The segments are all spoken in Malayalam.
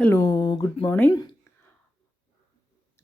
Hello good morning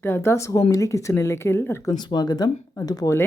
Radha's homely കിച്ചണിലേക്ക് എല്ലാവർക്കും സ്വാഗതം. അതുപോലെ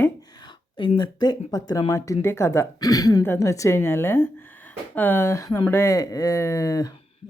ഇന്നത്തെ പത്രമാറ്റിന്റെ കഥ എന്താണെന്ന് വെച്ച് കഴിഞ്ഞാൽ നമ്മുടെ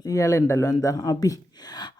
ഇയാളുണ്ടല്ലോ എന്താ അബി.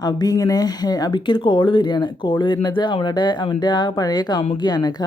അബി ഇങ്ങനെ അബിക്കൊരു കോൾ വരികയാണ്. കോൾ വരുന്നത് അവളുടെ അവന്റെ ആ പഴയ കാമുകി അനഘ.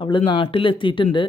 അവൾ നാട്ടിലെത്തിയിട്ടുണ്ട്.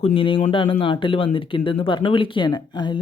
കുഞ്ഞിനെയും കൊണ്ടാണ് നാട്ടിൽ വന്നിരിക്കേണ്ടതെന്ന് പറഞ്ഞ് വിളിക്കുകയാണ് അതിൽ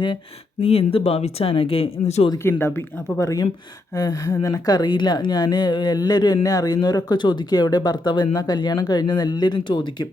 നീ എന്ത് ഭാവിച്ചാനകെ എന്ന് ചോദിക്കുന്നുണ്ട് അബി അപ്പോൾ പറയും "ഏഹ്, നിനക്കറിയില്ല. ഞാൻ എല്ലാവരും എന്നെ അറിയുന്നവരൊക്കെ ചോദിക്കും. എവിടെ ഭർത്താവ് എന്നാ കല്യാണം കഴിഞ്ഞെന്ന് എല്ലാവരും ചോദിക്കും.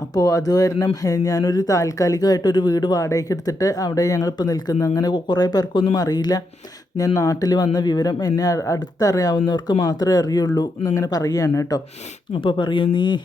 അപ്പോൾ അത് കാരണം ഞാനൊരു താൽക്കാലികമായിട്ടൊരു വീട് വാടകയ്ക്ക് എടുത്തിട്ട് അവിടെ ഞങ്ങൾ ഞങ്ങളിപ്പോൾ നിൽക്കുന്നത് അങ്ങനെ കുറേ പേർക്കൊന്നും അറിയില്ല. ഞാൻ നാട്ടിൽ വന്ന വിവരം എന്നെ അടുത്തറിയാവുന്നവർക്ക് മാത്രമേ അറിയുള്ളൂ എന്നിങ്ങനെ പറയുകയാണ് കേട്ടോ. അപ്പോൾ പറയും നീ-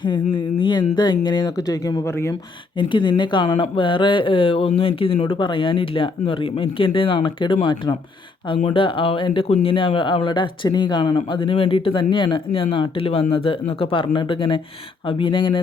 നീ എന്താ ഇങ്ങനെയെന്നൊക്കെ ചോദിക്കുമ്പോൾ പറയും എനിക്ക് നിന്നെ കാണണം. വേറെ ഒന്നും എനിക്ക് നിന്നോട് പറയാനില്ല എന്ന് പറയും. എനിക്ക് എന്റെ നാണക്കേട് മാറ്റണം. അതുകൊണ്ട് എന്റെ കുഞ്ഞിനെ അവ അവളുടെ അച്ഛനെയും കാണണം. അതിന് വേണ്ടിയിട്ട് തന്നെയാണ് ഞാൻ നാട്ടിൽ വന്നത് എന്നൊക്കെ പറഞ്ഞിട്ട് ഇങ്ങനെ അബീനെ ഇങ്ങനെ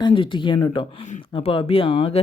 വട്ടം ചുറ്റിക്കുകയാണ് കേട്ടോ. അപ്പോൾ അബി ആകെ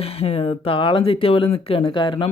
താളം തെറ്റിയ പോലെ നിൽക്കുകയാണ്. കാരണം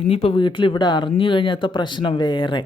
ഇനിയിപ്പോൾ വീട്ടിൽ ഇവിടെ അറിഞ്ഞു കഴിഞ്ഞാത്ത പ്രശ്നം വേറെ.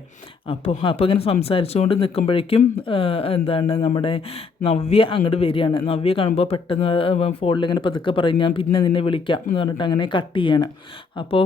അപ്പോൾ അപ്പോൾ ഇങ്ങനെ സംസാരിച്ചുകൊണ്ട് നിൽക്കുമ്പോഴേക്കും എന്താണ് നമ്മുടെ നവ്യ അങ്ങോട്ട് വരികയാണ്. നവ്യ കാണുമ്പോൾ പെട്ടെന്ന് ഫോണിൽ ഇങ്ങനെ പതുക്കെ പറയും ഞാൻ പിന്നെ നിന്നെ വിളിക്കാം എന്ന് പറഞ്ഞിട്ട് അങ്ങനെ കട്ട് ചെയ്യാണ്. അപ്പോൾ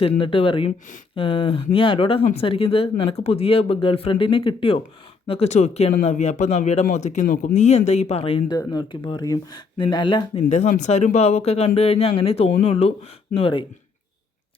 ചെന്നിട്ട് പറയും നീ ആരോടാണ് സംസാരിക്കുന്നത്? നിനക്ക് പുതിയ ഗേൾ ഫ്രണ്ടിനെ കിട്ടിയോ? എന്നൊക്കെ ചോദിക്കുകയാണ് നവ്യ. അപ്പോൾ നവ്യയുടെ മുഖത്തേക്ക് നോക്കും. നീ എന്താ ഈ പറയുന്നത് എന്ന് നോക്കുമ്പോൾ പറയും. നിന്നെ അല്ല നിന്റെ സംസാരവും ഭാവമൊക്കെ കണ്ടു കഴിഞ്ഞാൽ അങ്ങനെ തോന്നുള്ളൂ എന്ന് പറയും.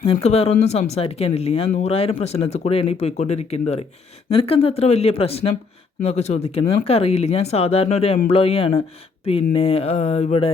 നിനക്ക് വേറെ ഒന്നും സംസാരിക്കാനില്ല. ഞാൻ നൂറായിരം പ്രശ്നത്തിൽ കൂടെയാണ് ഈ പോയിക്കൊണ്ടിരിക്കുന്നത് പറയും. നിനക്കെന്താ അത്ര വലിയ പ്രശ്നം? എന്നൊക്കെ ചോദിക്കണം നിനക്കറിയില്ല? ഞാൻ സാധാരണ ഒരു എംപ്ലോയി ആണ്. പിന്നെ ഇവിടെ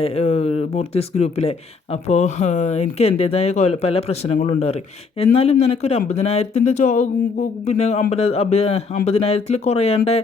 മൂർത്തീസ് ഗ്രൂപ്പിലെ. അപ്പോൾ എനിക്ക് എന്റേതായ പല പ്രശ്നങ്ങളുണ്ട് പറയും. എന്നാലും നിനക്കൊരു അമ്പതിനായിരത്തിന്റെ ജോ പിന്നെ അമ്പത് അമ്പ അമ്പതിനായിരത്തിൽ കുറയാണ്ട്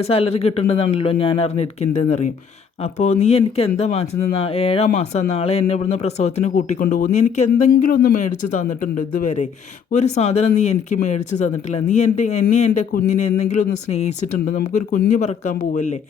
സാലറി കിട്ടുന്നതാണല്ലോ ഞാൻ അറിഞ്ഞിരിക്കുന്നതെന്ന് അറിയും അപ്പോൾ നീ എനിക്ക് എന്താ വാങ്ങിച്ചത്? ഏഴാം മാസം. നാളെ എന്നെ ഇവിടുന്ന് പ്രസവത്തിന് കൂട്ടിക്കൊണ്ട് പോകും. നീ എനിക്ക് എന്തെങ്കിലും ഒന്ന് മേടിച്ച് തന്നിട്ടുണ്ട് ഇതുവരെ. ഒരു സാധനം നീ എനിക്ക് മേടിച്ച് തന്നിട്ടില്ല. നീ എന്റെ എന്നെ എന്റെ കുഞ്ഞിനെ എന്തെങ്കിലും ഒന്ന് സ്നേഹിച്ചിട്ടുണ്ട്. നമുക്കൊരു കുഞ്ഞ് പറക്കാൻ പോവല്ലേ?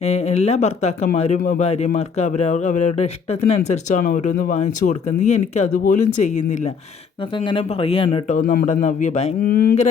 എല്ലാ ഭർത്താക്കന്മാരും ഭാര്യമാർക്കും അവർ അവരവരുടെ ഇഷ്ടത്തിനനുസരിച്ചാണ് ഓരോന്ന് വാങ്ങിച്ചു കൊടുക്കുന്നത്. നീ എനിക്ക് അതുപോലും ചെയ്യുന്നില്ല. എന്നൊക്കെ അങ്ങനെ പറയുകയാണ് കേട്ടോ നമ്മുടെ നവ്യ. ഭയങ്കര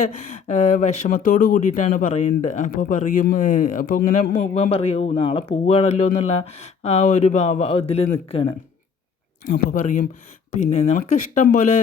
വിഷമത്തോട് കൂടിയിട്ടാണ് പറയുന്നത് അപ്പോൾ പറയും അപ്പോൾ ഇങ്ങനെ മുഖം പറയൂ നാളെ പോവുകയാണല്ലോ എന്നുള്ള ആ ഒരു ഭാവ ഇതിൽ നിൽക്കുകയാണ് അപ്പോൾ പറയും പിന്നെ നമുക്ക് ഇഷ്ടം പോലെ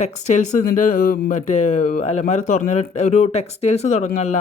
ടെക്സ്റ്റൈൽസ് ഇതിന്റെ മറ്റേ അലമാര തുറഞ്ഞ ഒരു ടെക്സ്റ്റൈൽസ് തുടങ്ങാനുള്ള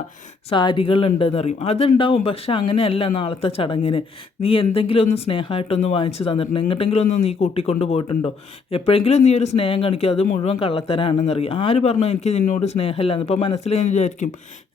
സാരികളുണ്ടെന്ന് പറയും. അതുണ്ടാവും പക്ഷെ അങ്ങനെയല്ല നാളത്തെ ചടങ്ങിന്. നീ എന്തെങ്കിലും ഒന്ന് സ്നേഹമായിട്ടൊന്ന് വാങ്ങിച്ച് തന്നിട്ടുണ്ട്. എങ്ങോട്ടെങ്കിലും ഒന്ന് നീ കൂട്ടിക്കൊണ്ട് പോയിട്ടുണ്ടോ? എപ്പോഴെങ്കിലും നീ ഒരു സ്നേഹം കാണിക്കും. അത് മുഴുവൻ കള്ളത്തരാണെന്ന് അറിയും ആര് പറഞ്ഞു എനിക്ക് നിന്നോട് സ്നേഹമില്ലാന്ന്? ഇപ്പോൾ മനസ്സിൽ ഞാൻ വിചാരിക്കും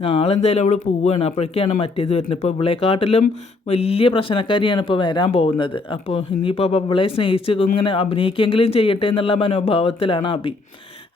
നാളെന്തായാലും അവൾ പോവുകയാണ് അപ്പോഴേക്കാണ് മറ്റേത് വരുന്നത്. ഇപ്പോൾ ഇവിളെക്കാട്ടിലും വലിയ പ്രശ്നക്കാരിയാണ് ഇപ്പോൾ വരാൻ പോകുന്നത്. അപ്പോൾ ഇനിയിപ്പോൾ ഇവളെ സ്നേഹിച്ച് ഇങ്ങനെ അഭിനയിക്കെങ്കിലും ചെയ്യട്ടെ എന്നുള്ള മനോഭാവത്തിലാണ് അഭി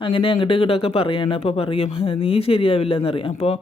അങ്ങനെ അങ്ങോട്ട് ഇങ്ങോട്ടൊക്കെ പറയാണ്. അപ്പോൾ പറയും നീ ശരിയാവില്ല എന്നറിയാം അപ്പോൾ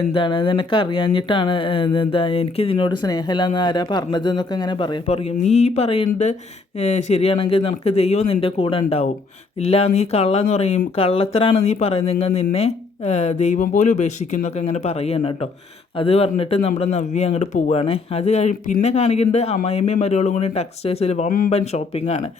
എന്താണ് നിനക്ക് അറിയാഞ്ഞിട്ടാണ് എന്താ എനിക്ക് ഇതിനോട് സ്നേഹമില്ലാന്ന് ആരാ പറഞ്ഞത്? എന്നൊക്കെ അങ്ങനെ പറയും. പറയും നീ ഈ ശരിയാണെങ്കിൽ നിനക്ക് ദൈവം നിന്റെ കൂടെ ഉണ്ടാവും. ഇല്ല നീ കള്ളെന്ന് പറയും. കള്ളത്തരാണ് നീ പറയുന്നതെങ്കിൽ നിന്നെ ദൈവം പോലും ഉപേക്ഷിക്കും എന്നൊക്കെ അങ്ങനെ പറയുകയാണ് കേട്ടോ. അത് പറഞ്ഞിട്ട് നമ്മുടെ നവ്യ അങ്ങോട്ട് പോവുകയാണ് അത് കഴി പിന്നെ കാണിക്കുന്നത് അമ്മയമ്മയും മരുകളും കൂടി ടെക്സ്റ്റൈൽസിൽ വമ്പൻ ഷോപ്പിംഗാണ്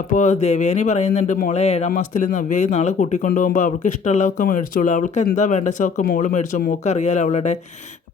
അപ്പോൾ ദേവേനി പറയുന്നുണ്ട് മോളെ ഏഴാം മാസത്തിൽ നവ്യ നാളെ കൂട്ടിക്കൊണ്ട് പോകുമ്പോൾ അവൾക്ക് ഇഷ്ടമുള്ളതൊക്കെ മേടിച്ചോളൂ. അവൾക്ക് എന്താ വേണ്ട വെച്ചതൊക്കെ മോൾ മേടിച്ചോ. മോൾക്ക് അറിയാലോ അവളുടെ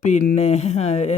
പിന്നെ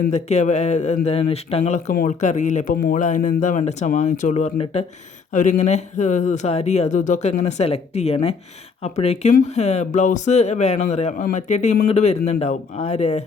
എന്തൊക്കെയാണ് എന്താണ് ഇഷ്ടങ്ങളൊക്കെ മോൾക്ക് അറിയില്ല അപ്പോൾ മോൾ അതിനെന്താ വേണ്ട വെച്ചാൽ വാങ്ങിച്ചോളൂ പറഞ്ഞിട്ട് അവരിങ്ങനെ സാരി അതും ഇതൊക്കെ ഇങ്ങനെ സെലക്ട് ചെയ്യണേ. അപ്പോഴേക്കും ബ്ലൗസ് വേണമെന്ന് പറയാം മറ്റേ ടീം ഇങ്ങോട്ട് വരുന്നുണ്ടാവും. ആര്?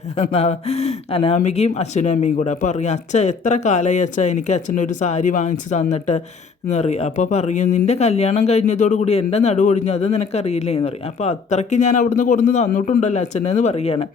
അനാമികയും അച്ഛനും അമ്മയും കൂടെ. അപ്പോൾ അറിയാം അച്ഛ എത്ര കാലമായി അച്ഛ എനിക്ക് അച്ഛനൊരു സാരി വാങ്ങിച്ച് തന്നിട്ട്? എന്ന് പറയും. അപ്പോൾ പറയും നിന്റെ കല്യാണം കഴിഞ്ഞതോടുകൂടി എന്റെ നടുവൊഴിഞ്ഞു. അത് നിനക്കറിയില്ലേ എന്ന് പറയും. അപ്പോൾ അത്രയ്ക്ക് ഞാൻ അവിടുന്ന് കൊടുന്ന് തന്നിട്ടുണ്ടല്ലോ അച്ഛനെന്ന് പറയുകയാണ്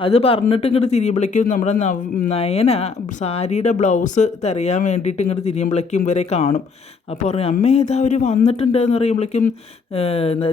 അത് പറഞ്ഞിട്ട് ഇങ്ങോട്ട് തിരിയുമ്പോഴേക്കും നമ്മുടെ നയന സാരിയുടെ ബ്ലൗസ് തിരയാൻ വേണ്ടിയിട്ട് ഇങ്ങോട്ട് തിരിയുമ്പോഴേക്കും ഇവരെ കാണും. അപ്പോൾ പറയും അമ്മ ഏതാ അവർ വന്നിട്ടുണ്ട് എന്ന് പറയുമ്പോഴേക്കും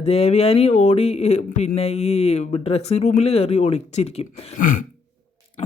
ദേവ്യാനി ഓടി പിന്നെ ഈ ഡ്രസ്സിംഗ് റൂമിൽ കയറി ഒളിച്ചിരിക്കും.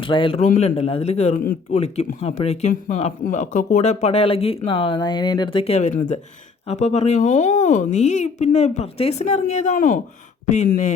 ട്രയൽ റൂമിലുണ്ടല്ലോ അതിൽ കയറി ഒളിക്കും. അപ്പോഴേക്കും അപ്പ- ഒക്കെ കൂടെ പടയിളകി നയനേന്റെ അടുത്തേക്കാണ് വരുന്നത്. അപ്പോൾ പറയും ഓ നീ പിന്നെ പർച്ചേസിന് ഇറങ്ങിയതാണോ? പിന്നെ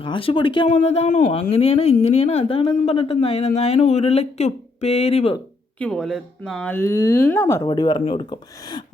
കാശ് പൊടിക്കാൻ വന്നതാണോ? അങ്ങനെയാണ് ഇങ്ങനെയാണ് അതാണെന്ന് പറഞ്ഞിട്ട് നയന നയന ഉരുളയ്ക്ക് ഉപ്പേരി വെക്ക് പോലെ നല്ല മറുപടി പറഞ്ഞു കൊടുക്കും.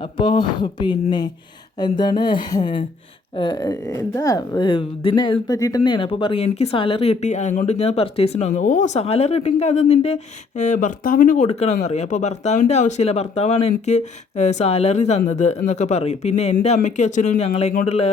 അപ്പോൾ പിന്നെ എന്താണ് എന്താ ഇതിനെ പറ്റിയിട്ട് തന്നെയാണ്. അപ്പോൾ പറയും എനിക്ക് സാലറി കിട്ടി അതുകൊണ്ട് ഞാൻ പർച്ചേസിന് വന്നു. ഓ സാലറി കിട്ടിയെങ്കിൽ അത് നിന്റെ ഭർത്താവിന് കൊടുക്കണമെന്ന് എന്നറിയാം അപ്പോൾ ഭർത്താവിന്റെ ആവശ്യമില്ല. ഭർത്താവാണ് എനിക്ക് സാലറി തന്നത് എന്നൊക്കെ പറയും. പിന്നെ എന്റെ അമ്മയ്ക്കും അച്ഛനും ഞങ്ങളെയും കൊണ്ടുള്ള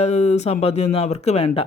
സമ്പാദ്യമൊന്നും അവർക്ക് വേണ്ട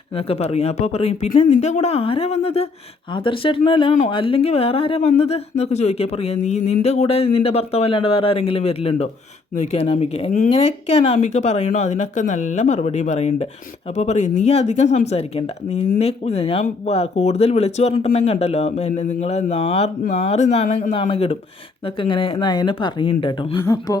എന്നൊക്കെ പറയും. അപ്പോൾ പറയും പിന്നെ നിന്റെ കൂടെ ആരാ വന്നത്? ആദർശേട്ടനാണോ അല്ലെങ്കിൽ വേറെ ആരാ വന്നത്? എന്നൊക്കെ ചോദിക്കുക. പറയാം നീ നിന്റെ കൂടെ നിന്റെ ഭർത്താവ് അല്ലാണ്ട് വേറെ ആരെങ്കിലും വരില്ലുണ്ടോ എന്ന് ചോദിക്കുക അനാമിക. എങ്ങനെയൊക്കെ അനാമിക പറയണോ അതിനൊക്കെ നല്ല മറുപടി പറയുന്നുണ്ട്. അപ്പോൾ പറയും നീ അധികം സംസാരിക്കേണ്ട. നിന്നെ ഞാൻ കൂടുതൽ വിളിച്ചു പറഞ്ഞിട്ടുണ്ടെങ്കിൽ കണ്ടല്ലോ. നിങ്ങളെ നാർ നാറ് നാണ നാണകെടും. എന്നൊക്കെ ഇങ്ങനെ നയനെ പറയുന്നുണ്ട് കേട്ടോ. അപ്പോൾ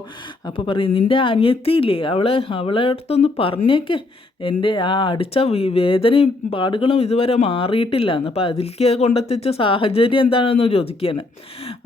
അപ്പോൾ പറയും നിന്റെ അനിയത്തിയില്ലേ? അവളെ അവളെ അടുത്തൊന്ന് പറഞ്ഞേക്ക്. എന്റെ ആ അടിച്ച വേദനയും പാടുകളും ഇതുവരെ മാറിയിട്ടില്ല. അപ്പം അതിലേക്ക് കൊണ്ടെത്തിച്ച സാഹചര്യം എന്താണെന്ന് ചോദിക്കുകയാണ്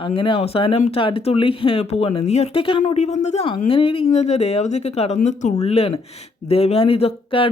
അങ്ങനെ അവസാനം ചാടിത്തുള്ളി പോവാണ്. നീ ഒറ്റയ്ക്കാണ് ഓടി വന്നത്? അങ്ങനെ ഇങ്ങനത്തെ രേവതിയൊക്കെ കടന്ന് തുള്ളുകയാണ്. ദേവ്യാനി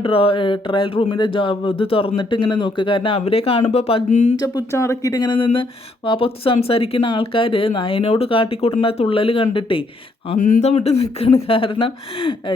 ഡ്രോ ട്രയൽ റൂമിന്റെ ഇത് തുറന്നിട്ട് ഇങ്ങനെ നോക്കുക കാരണം അവരെ കാണുമ്പോൾ പഞ്ച പുച്ഛം അടക്കിയിട്ട് ഇങ്ങനെ നിന്ന് വാപ്പത്ത് സംസാരിക്കുന്ന ആൾക്കാർ നയനോട് കാട്ടിക്കൂട്ടുന്ന തുള്ളൽ കണ്ടിട്ടേ അന്തം വിട്ട് നിൽക്കുകയാണ് കാരണം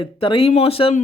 ഇത്രയും മോശം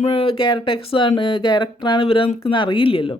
ക്യാരക്ടേഴ്സാണ് ക്യാരക്ടറാണ് ഇവരെ നിൽക്കുന്ന അറിയില്ലല്ലോ.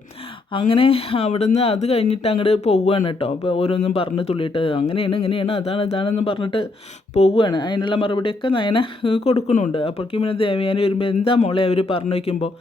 അങ്ങനെ അവിടുന്ന് അത് കഴിഞ്ഞിട്ട് അങ്ങോട്ട് പോവുകയാണ് കേട്ടോ. അപ്പോൾ ഓരോന്നും പറഞ്ഞ് തുള്ളിയിട്ട് അങ്ങനെയാണ് ഇങ്ങനെയാണ് അതാണ് ഇതാണെന്ന് പറഞ്ഞിട്ട് പോവുകയാണ് അതിനുള്ള മറുപടിയൊക്കെ നയന കൊടുക്കുന്നുണ്ട്. അപ്പോഴേക്കും പിന്നെ ദേവയാനി വരുമ്പോൾ എന്താ മോളെ? അവർ പറഞ്ഞു വയ്ക്കുമ്പോൾ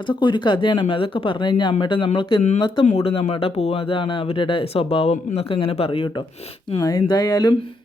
അതൊക്കെ ഒരു കഥയാണ് അമ്മ. അതൊക്കെ പറഞ്ഞു കഴിഞ്ഞാൽ അമ്മയുടെ നമ്മൾക്ക് ഇന്നത്തെ മൂഡ് നമ്മുടെ പോവും. അതാണ് അവരുടെ സ്വഭാവം എന്നൊക്കെ ഇങ്ങനെ പറയൂ കേട്ടോ. എന്തായാലും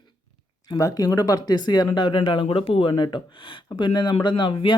ബാക്കിയും കൂടെ പർച്ചേസ് ചെയ്യാറുണ്ട്. അവർ രണ്ടാളും കൂടെ പോവുകയാണ് കേട്ടോ. അപ്പോൾ പിന്നെ നമ്മുടെ നവ്യ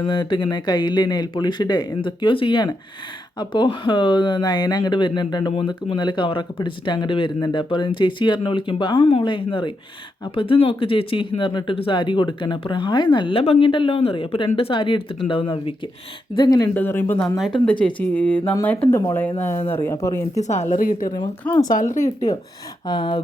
എന്നിട്ട് ഇങ്ങനെ കയ്യിൽ നെയിൽ പോളിഷിടെ എന്തൊക്കെയോ ചെയ്യാണ്. അപ്പോൾ നയന അങ്ങോട്ട് വരുന്നുണ്ട്. രണ്ട് മൂന്ന് മൂന്നാൽ കവറൊക്കെ പിടിച്ചിട്ട് അങ്ങോട്ട് വരുന്നുണ്ട്. അപ്പോൾ ചേച്ചി പറഞ്ഞ് വിളിക്കുമ്പോൾ ആ മോളെ എന്ന് പറയും. അപ്പോൾ ഇത് നോക്ക് ചേച്ചി എന്ന് പറഞ്ഞിട്ടൊരു സാരി കൊടുക്കണം. അപ്പോൾ ഹായ് നല്ല ഭംഗിയുണ്ടല്ലോ എന്ന് പറയും. അപ്പോൾ രണ്ട് സാരി എടുത്തിട്ടുണ്ടാവും നവ്യക്ക് ഇതെങ്ങനെ എന്ന് പറയുമ്പോൾ നന്നായിട്ടുണ്ട് ചേച്ചി നന്നായിട്ടുണ്ട് മോളെ എന്ന് പറയും. അപ്പോൾ പറയും എനിക്ക് സാലറി കിട്ടി പറയുമ്പോൾ ആ സാലറി കിട്ടിയോ?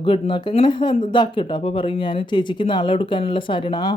ഗുഡ് എന്നൊക്കെ ഇങ്ങനെ ഇതാക്കി കേട്ടോ അപ്പോൾ പറയും ഞാൻ ചേച്ചിക്ക് നാളെ എടുക്കാനുള്ള സാരിയാണ്. ആ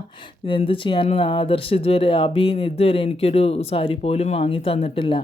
ഇതെന്ത് ചെയ്യാൻ ആദർശ് ഇതുവരെ അഭി ഇതുവരെ എനിക്കൊരു സാരി പോലും വാങ്ങി തന്നിട്ടില്ല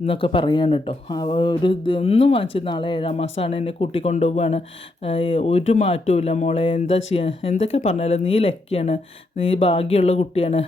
എന്നൊക്കെ പറയാണ് കേട്ടോ. ഒരു ഒന്നും വാങ്ങിച്ച് നാളെ ഏഴാം മാസമാണ് എന്നെ കൂട്ടിക്കൊണ്ടുപോവാണ്. ഒരു മാറ്റവും മോളെ. എന്താ ചെയ്യാൻ എന്തൊക്കെ പറഞ്ഞാലും നീ ലക്കിയാണ്. നീ ഭാഗ്യമുള്ള കുട്ടിയാണ്.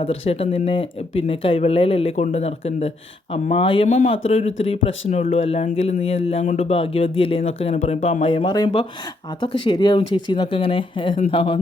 ആദർശേട്ടൻ നിന്നെ പിന്നെ കൈവെള്ളയിലല്ലേ കൊണ്ട് നടക്കുന്നത്. അമ്മായിയമ്മ മാത്രമേ ഒരു ഇത്തിരി പ്രശ്നമുള്ളൂ. അല്ലെങ്കിൽ നീ എല്ലാം കൊണ്ട് ഭാഗ്യവതിയല്ലേ എന്നൊക്കെ ഇങ്ങനെ പറയും. ഇപ്പോൾ അമ്മായിയമ്മ പറയുമ്പോൾ അതൊക്കെ ശരിയാവും ചേച്ചി എന്നൊക്കെ ഇങ്ങനെ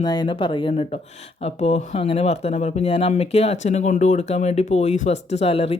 നയനെ പറയാണ് കേട്ടോ. അപ്പോൾ അങ്ങനെ വർത്തമാനം പറയും. ഞാൻ അമ്മയ്ക്ക് അച്ഛന് കൊണ്ടു കൊടുക്കാൻ വേണ്ടി പോയി ഫസ്റ്റ് സാലറി.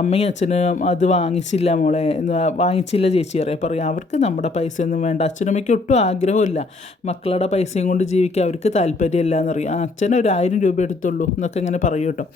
അമ്മയും അച്ഛനും അത് വാങ്ങിച്ചില്ല മോളെ. വാങ്ങിച്ചില്ല ചേച്ചി അറിയാം. പറയും അവർക്ക് നമ്മുടെ പൈസയൊന്നും വേണ്ട. അച്ഛനമ്മയ്ക്ക് ഒട്ടും ആഗ്രഹമില്ല. മക്കളുടെ പൈസയും കൊണ്ട് ജീവിക്കാൻ അവർക്ക് താല്പര്യമില്ല എന്നറിയാം അച്ഛനെ ഒരു ആയിരം രൂപ എടുത്തുള്ളൂ എന്നൊക്കെ ഇങ്ങനെ പറയും കേട്ടോ.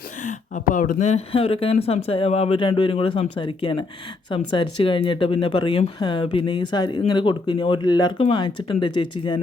അപ്പോൾ അവിടുന്ന് അവരൊക്കെ അങ്ങനെ സംസാ അവർ രണ്ടുപേരും കൂടെ സംസാരിക്കുകയാണ്. സംസാരിച്ച് കഴിഞ്ഞിട്ട് പിന്നെ പറയും പിന്നെ ഈ സാരി ഇങ്ങനെ കൊടുക്കും. എല്ലാവർക്കും വാങ്ങിച്ചിട്ടുണ്ട് ചേച്ചി. ഞാൻ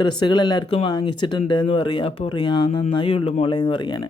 ഡ്രസ്സുകൾ എല്ലാവർക്കും വാങ്ങിച്ചിട്ടുണ്ട് എന്ന് പറയും. അപ്പോൾ പറയാ നന്നായി ഉള്ളൂ മോളെ എന്ന് പറയാണ്.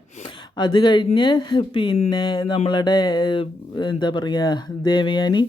അത് കഴിഞ്ഞ് പിന്നെ നമ്മളുടെ എന്താ പറയുക ദേവയാനി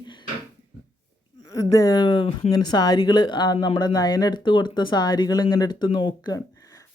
ഇങ്ങനെ സാരികൾ നമ്മുടെ നയനെടുത്ത് കൊടുത്ത സാരികൾ ഇങ്ങനെ എടുത്ത് നോക്കുകയാണ്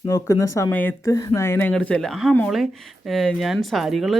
നോക്കുന്ന സമയത്ത് നയന അങ്ങോട്ട് ചെല്ലാം. ആ മോളെ ഞാൻ സാരികൾ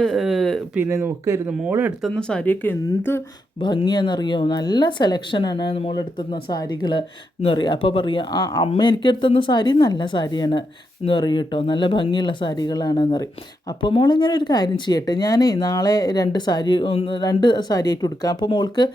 പിന്നെ നോക്കുമായിരുന്നു മോൾ എടുത്തുന്ന സാരിയൊക്കെ എന്ത് ഭംഗിയാണെന്നറിയോ നല്ല സെലക്ഷനാണ് നമ്മളെടുത്തുന്ന സാരികൾ എന്ന് പറയും. അപ്പോൾ പറയുക ആ അമ്മ എനിക്ക് എടുത്തുന്ന സാരി നല്ല സാരിയാണ് എന്ന് പറയും കേട്ടോ. നല്ല ഭംഗിയുള്ള സാരികളാണെന്ന് പറയും. അപ്പോൾ മോൾ ഇങ്ങനെ ഒരു കാര്യം ചെയ്യട്ടെ. ഞാനേ നാളെ രണ്ട് സാരി ഒന്ന് രണ്ട് സാരി ആയിട്ട് ഉടുക്കാം. അപ്പോൾ മോൾക്ക്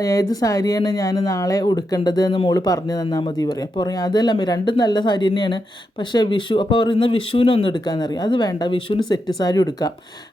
ഏത് സാരിയാണ് ഞാൻ നാളെ ഉടുക്കേണ്ടത് എന്ന് മോൾ പറഞ്ഞു തന്നാൽ മതി പറയും. അപ്പോൾ പറയും അതല്ല രണ്ട് നല്ല സാരി തന്നെയാണ്. പക്ഷേ വിഷു അപ്പോൾ പറയുന്ന വിഷുവിനൊന്നും എടുക്കാമെന്ന് പറയും. അത് വേണ്ട വിഷുവിന് സെറ്റ് സാരി എടുക്കാം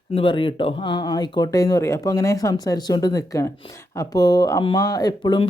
എന്ന് പറയും കേട്ടോ. ആ ആയിക്കോട്ടെ എന്ന് പറയും. അപ്പോൾ അങ്ങനെ സംസാരിച്ചുകൊണ്ട് നിൽക്കുകയാണ് അപ്പോൾ അമ്മ എപ്പോഴും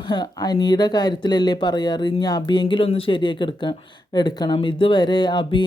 അനിയുടെ കാര്യത്തിലല്ലേ പറയാറ്? ഇനി അബിയെങ്കിലും ഒന്ന് ശരിയാക്കി എടുക്കാം എടുക്കണം. ഇതുവരെ അബി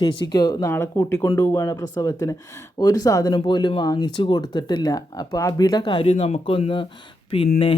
ചേച്ചിക്കോ നാളെ കൂട്ടിക്കൊണ്ട് പോവുകയാണ് പ്രസവത്തിന്. ഒരു സാധനം പോലും വാങ്ങിച്ചു കൊടുത്തിട്ടില്ല. അപ്പോൾ അബിയുടെ കാര്യം നമുക്കൊന്ന് പിന്നെ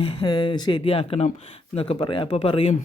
ശരിയാക്കണം എന്നൊക്കെ പറയാം. അപ്പോൾ പറയും.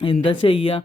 എന്താ ചെയ്യുക?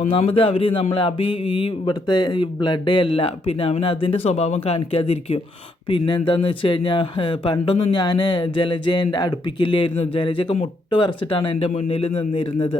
ഒന്നാമത് അവർ നമ്മൾ അബി ഈ ഇവിടുത്തെ ഈ ബ്ലഡേ അല്ല പിന്നെ അവൻ അതിന്റെ സ്വഭാവം കാണിക്കാതിരിക്കും. പിന്നെ എന്താണെന്ന് വെച്ച് കഴിഞ്ഞാൽ പണ്ടൊന്നും ഞാൻ ജലജയെ അടുപ്പിക്കില്ലായിരുന്നു. ജലജയൊക്കെ മുട്ട് പറിച്ചിട്ടാണ് എന്റെ മുന്നിൽ നിന്നിരുന്നത്.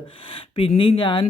പിന്നെയും ഞാൻ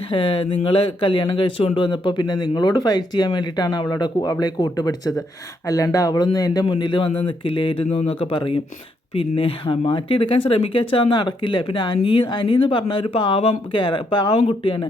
നിങ്ങൾ കല്യാണം കഴിച്ചു കൊണ്ടുവന്നപ്പോൾ പിന്നെ നിങ്ങളോട് ഫൈറ്റ് ചെയ്യാൻ വേണ്ടിയിട്ടാണ് അവളോട് അവളെ അവളെ കൂട്ടുപിടിച്ചത് അല്ലാണ്ട് അവളൊന്നും എന്റെ മുന്നിൽ വന്ന് നിൽക്കില്ലായിരുന്നു എന്നൊക്കെ പറയും. പിന്നെ മാറ്റിയെടുക്കാൻ ശ്രമിക്കുക വെച്ചാൽ നടക്കില്ല. പിന്നെ അനി അനി എന്ന് പറഞ്ഞ ഒരു പാവം കേര പാവം കുട്ടിയാണ്.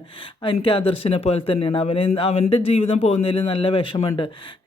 എനിക്ക് ആദർശിനെ പോലെ തന്നെയാണ്. അവനെ അവന്റെ ജീവിതം പോകുന്നതിൽ നല്ല വിഷമമുണ്ട്.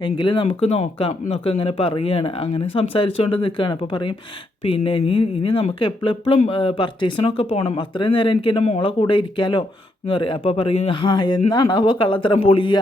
എങ്കിലും നമുക്ക് നോക്കാം എന്നൊക്കെ ഇങ്ങനെ പറയുകയാണ് അങ്ങനെ സംസാരിച്ചുകൊണ്ട് നിൽക്കുകയാണ്. അപ്പോൾ പറയും പിന്നെ ഇനി ഇനി നമുക്ക് എപ്പോഴും പർച്ചേസിനൊക്കെ പോകണം അത്രയും നേരം എനിക്ക് എന്റെ മോളെ കൂടെ ഇരിക്കാമല്ലോ എന്ന് പറയും. അപ്പോൾ പറയും ആ എന്നാണാവോ കള്ളത്തരം പൊളിയുക?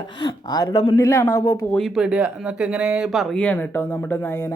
ആരുടെ മുന്നിലാണാവോ പോയി പെടുക? എന്നൊക്കെ ഇങ്ങനെ പറയുകയാണ് കേട്ടോ നമ്മുടെ നയന.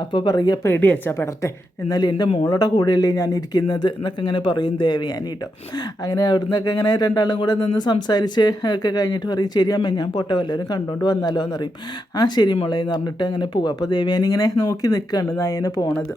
അപ്പോൾ പറയുക പേടിയച്ചാ പെടട്ടെ. എന്നാലും എന്റെ മോളുടെ കൂടെയല്ലേ ഞാൻ ഇരിക്കുന്നത്. എന്നൊക്കെ ഇങ്ങനെ പറയും ദേവയാനി കേട്ടോ. അങ്ങനെ അവിടുന്നൊക്കെ ഇങ്ങനെ രണ്ടാളും കൂടെ നിന്ന് സംസാരിച്ച് ഒക്കെ കഴിഞ്ഞിട്ട് പറയും ശരി അമ്മ ഞാൻ പോട്ടെ. വല്ലവരും കണ്ടുകൊണ്ട് വന്നാലോ എന്ന് പറയും. ആ ശരി മോളെ എന്ന് പറഞ്ഞിട്ട് അങ്ങനെ പോകും അപ്പോൾ ദേവയാനി ഇങ്ങനെ നോക്കി നിൽക്കുകയാണ് നയന പോണത്.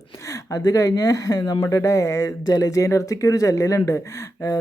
അത് കഴിഞ്ഞ് നമ്മുടെ ജലജേന്റെ അടുത്തേക്ക് ഒരു ജല്ലലുണ്ട്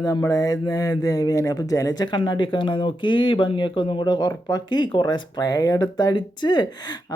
നമ്മുടെ ദേവയാനി അപ്പോൾ ജലജ കണ്ണാടിയൊക്കെ അങ്ങനെ നോക്കി ഭംഗിയൊക്കെ ഒന്നും കൂടെ ഉറപ്പാക്കി കുറേ സ്പ്രേ എടുത്തടിച്ച്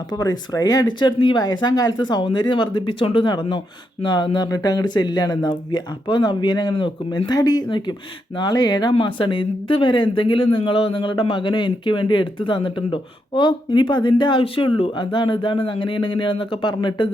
അപ്പോൾ പറയും സ്പ്രേ അടിച്ചെടുത്ത് ഈ വയസ്സാം കാലത്ത് സൗന്ദര്യം വർദ്ധിപ്പിച്ചുകൊണ്ട് നടന്നു? എന്ന് പറഞ്ഞിട്ട് അങ്ങോട്ട് ചെല്ലാണ് നവ്യ. അപ്പോൾ നവ്യനെ അങ്ങനെ നോക്കും. എന്താടി? നോക്കും. നാളെ ഏഴാം മാസമാണ് ഇതുവരെ എന്തെങ്കിലും നിങ്ങളോ നിങ്ങളുടെ മകനോ എനിക്ക് വേണ്ടി എടുത്തു തന്നിട്ടുണ്ടോ? ഓ ഇനിയിപ്പോൾ അതിന്റെ ആവശ്യമുള്ളൂ. അതാണ് ഇതാണ് അങ്ങനെയാണ് ഇങ്ങനെയാണെന്നൊക്കെ പറഞ്ഞിട്ട്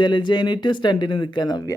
ജലജേനേറ്റ് സ്റ്റണ്ടിന് നിൽക്കുക നവ്യ.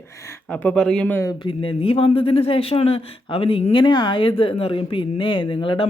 അപ്പോൾ പറയും പിന്നെ നീ വന്നതിന് ശേഷമാണ് അവൻ ഇങ്ങനെ ആയത് എന്ന് പറയും പിന്നെ നിങ്ങളുടെ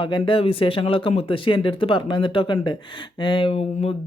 മകന്റെ വിശേഷങ്ങളൊക്കെ മുത്തശ്ശി എന്റെ അടുത്ത് പറഞ്ഞു തന്നിട്ടൊക്കെ ഉണ്ട്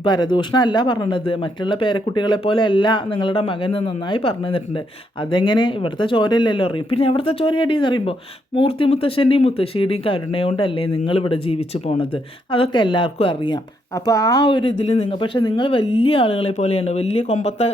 പരദൂഷണമല്ല പറഞ്ഞത്. മറ്റുള്ള പേരക്കുട്ടികളെ പോലെ അല്ല നിങ്ങളുടെ മകൻ നന്നായി പറഞ്ഞു തന്നിട്ടുണ്ട് അതെങ്ങനെ? ഇവിടുത്തെ ചോരയല്ലല്ലോ അറിയും. പിന്നെ എവിടുത്തെ ചോരയടി എന്ന് പറയുമ്പോൾ മൂർത്തി മുത്തശ്ശന്റെയും മുത്തശ്ശിയുടെയും കരുണയോണ്ടല്ലേ നിങ്ങളിവിടെ ജീവിച്ചു പോണത്? അതൊക്കെ എല്ലാവർക്കും അറിയാം. അപ്പോൾ ആ ഒരു ഇതിൽ നിങ്ങൾ പക്ഷേ നിങ്ങൾ വലിയ ആളുകളെ പോലെയാണ് വലിയ കൊമ്പത്തെ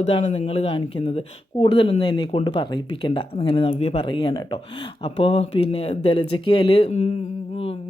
ഇതാണ് നിങ്ങൾ കാണിക്കുന്നത്. കൂടുതലൊന്നും എന്നെ കൊണ്ട് പറയിപ്പിക്കണ്ട അങ്ങനെ നവ്യ പറയുകയാണ് കേട്ടോ. അപ്പോൾ പിന്നെ ജലജയ്ക്ക് അതിൽ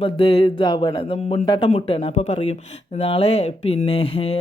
ഇത് ഇതാവുകയാണ് മുണ്ടാട്ടം മുട്ടുകയാണ് അപ്പോൾ പറയും നാളെ പിന്നെ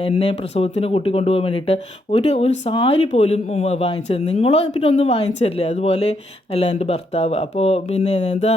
എന്നെ പ്രസവത്തിന് കൂട്ടിക്കൊണ്ടു പോകാൻ വേണ്ടിയിട്ട് ഒരു ഒരു സാരി പോലും വാങ്ങിച്ചത് നിങ്ങളോ പിന്നെ ഒന്നും വാങ്ങിച്ചല്ലേ അതുപോലെ അല്ല എന്റെ ഭർത്താവ്. അപ്പോൾ പിന്നെ എന്താ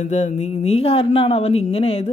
എന്താ നീ നീ കാരണമാണ് അവൻ ഇങ്ങനെ ഏത്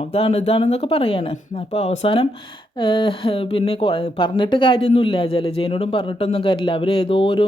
അതാണ് ഇതാണെന്നൊക്കെ പറയാണ്. അപ്പോൾ അവസാനം പിന്നെ പറഞ്ഞിട്ട് കാര്യമൊന്നുമില്ല. ജലജേനോടും പറഞ്ഞിട്ടൊന്നും കാര്യമില്ല. അവർ ഏതോ ഒരു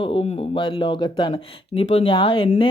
ലോകത്താണ്. ഇനിയിപ്പോൾ ഞാൻ എന്നെ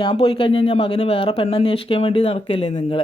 ഞാൻ പോയി കഴിഞ്ഞാൽ ഞാൻ മകന് വേറെ പെണ്ണന്വേഷിക്കാൻ വേണ്ടി നടക്കല്ലേ നിങ്ങൾ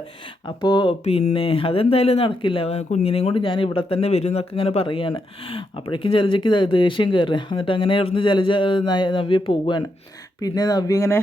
അപ്പോൾ പിന്നെ അതെന്തായാലും നടക്കില്ല. കുഞ്ഞിനെയും കൊണ്ട് ഞാൻ ഇവിടെ തന്നെ വരും എന്നൊക്കെ ഇങ്ങനെ പറയുകയാണ് അപ്പോഴേക്കും ജലജയ്ക്ക് ദേഷ്യം കയറുക എന്നിട്ട് അങ്ങനെ ഇവിടുന്ന് ജലജ നവ്യ പോവുകയാണ് പിന്നെ നവ്യ ഇങ്ങനെ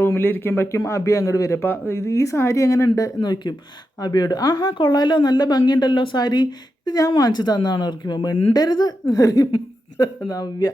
റൂമിലിരിക്കുമ്പോഴേക്കും അബി അങ്ങോട്ട് വരും. അപ്പോൾ ഇത് ഈ സാരി എങ്ങനെ ഉണ്ട് എന്ന് ചോദിക്കും അബിയോട്. ആഹാ കൊള്ളാലോ നല്ല ഭംഗിയുണ്ടല്ലോ സാരി. ഇത് ഞാൻ വാങ്ങിച്ചു തന്നാണ് ഓർക്കുമ്പോൾ മിണ്ടരുത് എന്ന് നവ്യ.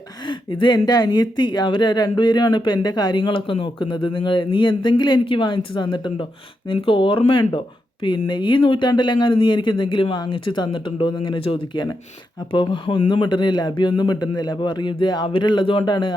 ഇത് എന്റെ അനിയത്തി അവർ രണ്ടുപേരുമാണ് ഇപ്പോൾ എന്റെ കാര്യങ്ങളൊക്കെ നോക്കുന്നത്. നിങ്ങൾ നീ എന്തെങ്കിലും എനിക്ക് വാങ്ങിച്ചു തന്നിട്ടുണ്ടോ? നിനക്ക് ഓർമ്മയുണ്ടോ? പിന്നെ ഈ നൂറ്റാണ്ടിലെങ്ങാനും നീ എനിക്ക് എന്തെങ്കിലും വാങ്ങിച്ച് തന്നിട്ടുണ്ടോ എന്നിങ്ങനെ ചോദിക്കുകയാണ്. അപ്പോൾ ഒന്നും ഇട്ടുന്നില്ല അബി ഒന്നും ഇട്ടുന്നില്ല അപ്പോൾ പറയും ഇത് അവരുള്ളത് കൊണ്ടാണ്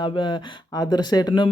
ആദർശേട്ടനും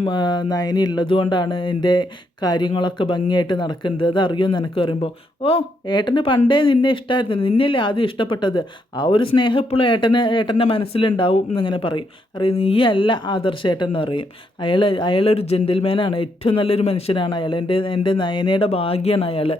നയനി ഉള്ളത് കൊണ്ടാണ് എന്റെ കാര്യങ്ങളൊക്കെ ഭംഗിയായിട്ട് നടക്കുന്നത്. അത് അറിയുമെന്ന് എനിക്ക് പറയുമ്പോൾ? ഓ ഏട്ടന് പണ്ടേ നിന്നെ ഇഷ്ടമായിരുന്നു നിന്നെയല്ലേ ആദ്യം ഇഷ്ടപ്പെട്ടത്? ആ ഒരു സ്നേഹം ഇപ്പോഴും ഏട്ടന് ഏട്ടന്റെ മനസ്സിലുണ്ടാവും എന്നിങ്ങനെ പറയും. അറിയും നീ അല്ല ആദർശേട്ടൻ എന്ന് പറയും. അയാൾ അയാളൊരു ജെന്റിൽമാനാണ് ഏറ്റവും നല്ലൊരു മനുഷ്യനാണ് അയാൾ. എന്റെ എന്റെ നയനയുടെ ഭാഗ്യമാണ് അയാൾ.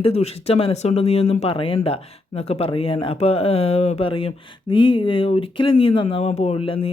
നിന്റെ ദുഷിച്ച മനസ്സുകൊണ്ട് നീ ഒന്നും പറയണ്ട എന്നൊക്കെ പറയാൻ. അപ്പോൾ പറയും നീ ഒരിക്കലും നീ നന്നാവാൻ പോകില്ല നീ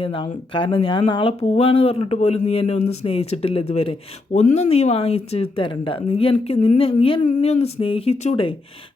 കാരണം ഞാൻ നാളെ പോവാന്ന് പറഞ്ഞിട്ട് പോലും നീ എന്നെ ഒന്നും സ്നേഹിച്ചിട്ടില്ല ഇതുവരെ. ഒന്നും നീ വാങ്ങിച്ച് തരണ്ട. നീ എനിക്ക് നിന്നെ നീ എന്നെ ഒന്ന് സ്നേഹിച്ചൂടെ?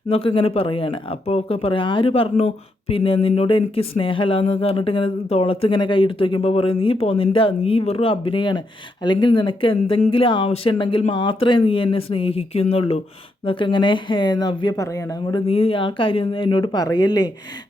എന്നൊക്കെ ഇങ്ങനെ പറയാണ്. അപ്പോൾ ഒക്കെ പറയാം ആര് പറഞ്ഞു? പിന്നെ നിന്നോട് എനിക്ക് സ്നേഹമില്ലാന്ന് പറഞ്ഞിട്ട് ഇങ്ങനെ തോളത്ത് ഇങ്ങനെ കൈയെടുത്ത് വയ്ക്കുമ്പോൾ പറയും നീ പോ നിന്റെ നീ വെറും അഭിനയമാണ് അല്ലെങ്കിൽ നിനക്ക് എന്തെങ്കിലും ആവശ്യം ഉണ്ടെങ്കിൽ മാത്രമേ നീ എന്നെ സ്നേഹിക്കുന്നുള്ളൂ. എന്നൊക്കെ ഇങ്ങനെ നവ്യ പറയണം. അങ്ങോട്ട് നീ ആ കാര്യം എന്നോട് പറയല്ലേ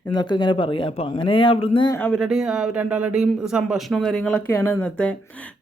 എന്നൊക്കെ ഇങ്ങനെ പറയുക അപ്പോൾ അങ്ങനെ അവിടുന്ന് അവരുടെയും ആ രണ്ടാളുടെയും സംഭാഷണവും കാര്യങ്ങളൊക്കെയാണ് ഇന്നത്തെ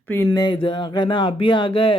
പിന്നെ ഇത്. കാരണം അബി ആകെ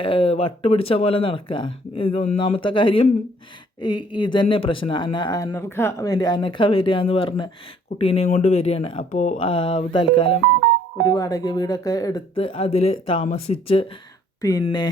വട്ട് പിടിച്ച പോലെ നടക്കുക ഇത് ഒന്നാമത്തെ കാര്യം. ഈ ഇതന്നെ പ്രശ്നം. അന അനർഘ വേണ്ടി അനഘ വരിക എന്ന് പറഞ്ഞ് കുട്ടീനെയും കൊണ്ട് വരികയാണ്. അപ്പോൾ തൽക്കാലം ഒരു വാടക വീടൊക്കെ എടുത്ത് അതിൽ താമസിച്ച് പിന്നെ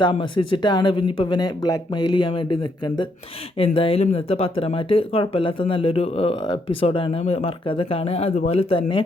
താമസിച്ചിട്ടാണ് പിന്നെ ഇവനെ ബ്ലാക്ക് മെയിൽ ചെയ്യാൻ വേണ്ടി നിൽക്കുന്നത് എന്തായാലും ഇന്നത്തെ പത്രമായിട്ട് കുഴപ്പമില്ലാത്ത നല്ലൊരു എപ്പിസോഡാണ് മറക്കാതെ കാണുക. അതുപോലെ തന്നെ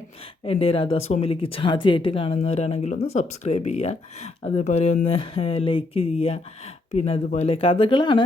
എന്റെ രാധാസ് ഫാമിലി കിച്ചൺ ആദ്യമായിട്ട് കാണുന്നവരാണെങ്കിൽ ഒന്ന് സബ്സ്ക്രൈബ് ചെയ്യുക. അതുപോലെ ഒന്ന് ലൈക്ക് ചെയ്യുക. പിന്നെ അതുപോലെ കഥകളാണ്.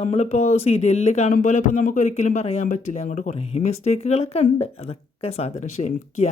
നമ്മളിപ്പോൾ സീരിയലിൽ കാണും പോലെ ഇപ്പോൾ നമുക്ക് ഒരിക്കലും പറയാൻ പറ്റില്ല. അങ്ങോട്ട് കുറേ മിസ്റ്റേക്കുകളൊക്കെ ഉണ്ട്. അതൊക്കെ സാധനം ക്ഷമിക്കുക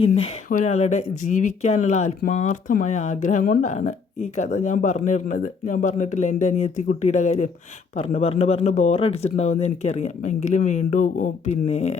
പിന്നെ ഒരാളുടെ ജീവിക്കാനുള്ള ആത്മാർത്ഥമായ ആഗ്രഹം കൊണ്ടാണ് ഈ കഥ ഞാൻ പറഞ്ഞിരുന്നത്. ഞാൻ പറഞ്ഞിട്ടില്ല എന്റെ അനിയത്തി കുട്ടിയുടെ കാര്യം. പറഞ്ഞു പറഞ്ഞ് പറഞ്ഞ് ബോറടിച്ചിട്ടുണ്ടാവുമെന്ന് എനിക്കറിയാം. എങ്കിലും വീണ്ടും പിന്നെ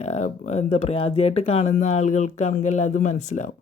എന്താ പറയുക ആദ്യമായിട്ട് കാണുന്ന ആളുകൾക്കാണെങ്കിൽ അത് മനസ്സിലാവും.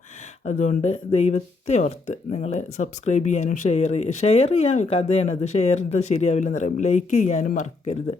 അതുകൊണ്ട് ദൈവത്തെ ഓർത്ത് നിങ്ങൾ സബ്സ്ക്രൈബ് ചെയ്യാനും ഷെയർ ചെയ്യുക ഷെയർ ചെയ്യാൻ കഥയാണത് ഷെയർ ചെയ്താൽ ശരിയാവില്ലെന്ന് പറയും. ലൈക്ക് ചെയ്യാനും മറക്കരുത്.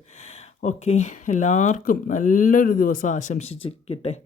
ഓക്കെ. എല്ലാവർക്കും നല്ലൊരു ദിവസം ആശംസിച്ചിരിക്കട്ടെ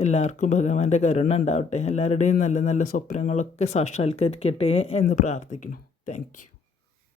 എല്ലാവർക്കും ഭഗവാന്റെ കരുണ ഉണ്ടാവട്ടെ. എല്ലാവരുടെയും നല്ല നല്ല സ്വപ്നങ്ങളൊക്കെ സാക്ഷാത്കരിക്കട്ടെ എന്ന് പ്രാർത്ഥിക്കുന്നു. താങ്ക്